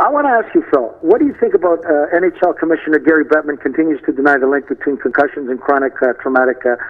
I want to ask you, Phil, what do you think about uh, NHL Commissioner Gary Bettman continues to deny the link between concussions and chronic uh, traumatic, uh,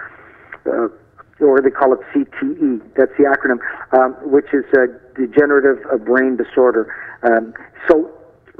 uh, or they call it CTE. That's the acronym, um, which is uh, degenerative uh, brain disorder. Um, so,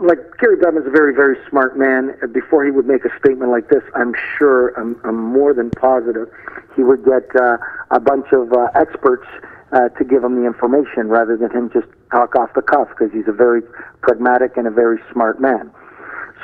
like Gary is a very, very smart man. Uh, Before he would make a statement like this, I'm sure, I'm, I'm more than positive, he would get uh, a bunch of uh, experts uh, to give him the information rather than him just talk off the cuff because he's a very pragmatic and a very smart man.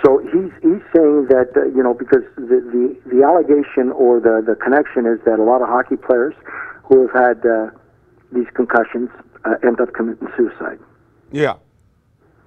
So he's he's saying that uh, you know because the, the the allegation or the the connection is that a lot of hockey players who have had uh, these concussions uh, end up committing suicide. Yeah.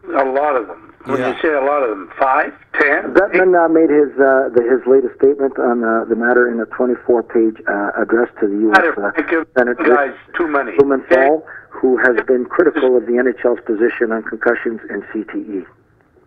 A lot of them. When Yeah. you say a lot of them, five, ten, Bettman uh, made his uh, the, his latest statement on uh, the matter in a 24-page uh, address to the U.S. Uh, Senator guys too many. Blumenthal, who has been critical of the NHL's position on concussions and. CTE.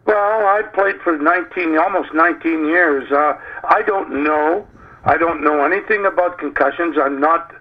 Well, I played for 19, almost 19 years. Uh, I don't know. I don't know anything about concussions. I'm not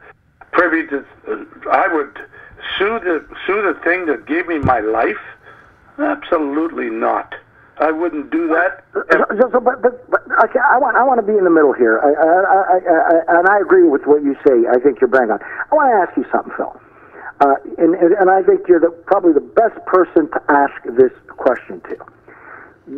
privy to. Uh, I would sue the sue the thing that gave me my life. Absolutely not. I wouldn't do that. So, so, but, but, but okay, I want I want to be in the middle here, I, I, I, I, and I agree with what you say. I think you're bang on. I want to ask you something, Phil, uh, and, and and I think you're the, probably the best person to ask this question to.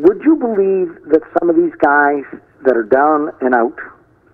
Would you believe that some of these guys that are down and out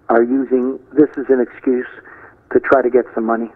are using this as an excuse to try to get some money?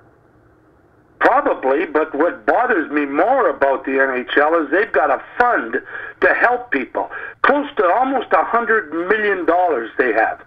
Probably, but what bothers me more about the NHL is they've got a fund to help people. Close to almost a hundred million dollars they have.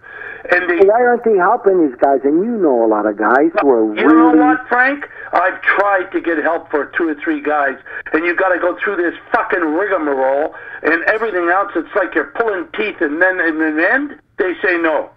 And they Why aren't they helping these guys? And you know a lot of guys who are You really know what, Frank? I've tried to get help for two or three guys, and you've got to go through this fucking rigmarole and everything else. It's like you're pulling teeth, and then in the end, they say no.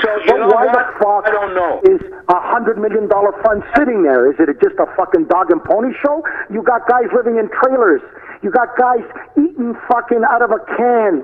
So you But know why what? the fuck I don't know. is a hundred million dollar fund sitting there? Is it just a fucking dog and pony show? You got guys living in trailers. You got guys eating fucking out of a can.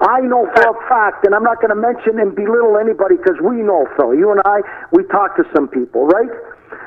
I know for a fact, and I'm not going to mention and belittle anybody because we know, Phil. You and I, we talk to some people, right?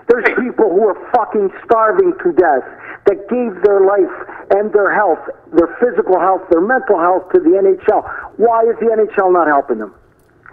There's people who are fucking starving to death that gave their life and their health, their physical health, their mental health to the NHL. Why is the NHL not helping them?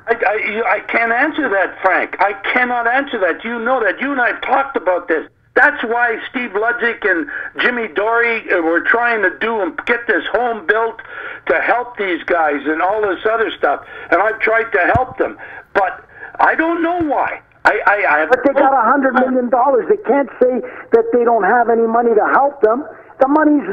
I, I, I can't answer that, Frank. I cannot answer that. You know that. You and I have talked about this. That's why Steve Ludzik and Jimmy Dorey uh, were trying to do and get this home built to help these guys and all this other stuff. And I've tried to help them, but I don't know why. I, I, I have But they got a hundred million dollars. They can't say that they don't have any money to help them. The money's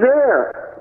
there.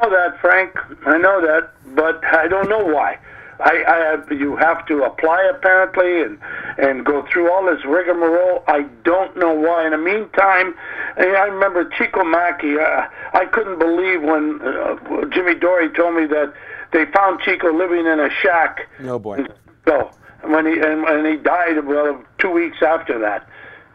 I know that, Frank. I know that, but I don't know why. I, I have, you have to apply apparently and and go through all this rigmarole. I don't know why. In the meantime, I I remember Chico Maki. Uh, I couldn't believe when uh, Jimmy Dorey told me that they found Chico living in a shack. No boy. So when he and, and he died well two weeks after that.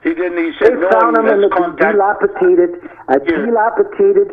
He didn't. He said They no. found him in a contact. dilapidated, a Yeah. dilapidated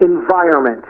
environment.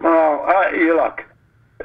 Well, uh, you look,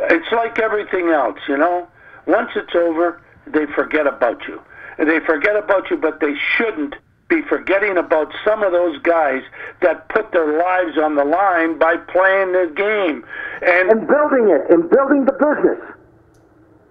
it's like everything else, you know. Once it's over, they forget about you. They forget about you, but they shouldn't be forgetting about some of those guys that put their lives on the line by playing the game. And, And building it, and building the business.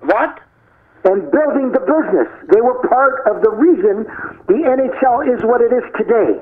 what? And building the business. They were part of the reason the NHL is what it is today.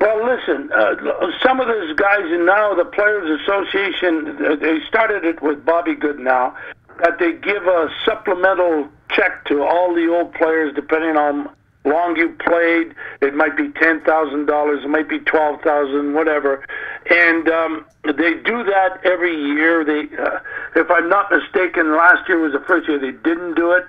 Well, listen, uh, some of those guys, and now the Players Association, uh, they started it with Bobby Goodenow, that they give a supplemental check to all the old players depending on long you played. It might be ten thousand dollars, it might be twelve thousand, whatever, and um, they do that every year. They, uh, if I'm not mistaken, last year was the first year they didn't do it.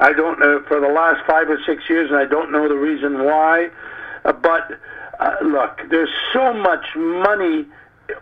I don't know for the last five or six years, and I don't know the reason why. Uh, but uh, look, there's so much money.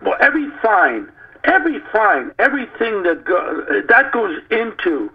Well, every fine, every fine, everything that go, that goes into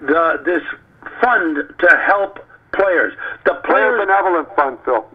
the this fund to help players. The Player players Benevolent Fund, Phil.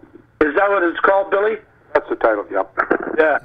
is that what it's called, Billy? That's the title, yep. Yeah.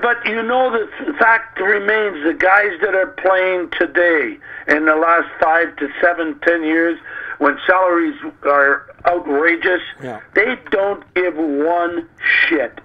But you know the fact remains the guys that are playing today in the last five to seven, ten years, when salaries are outrageous, Yeah. they don't give one shit.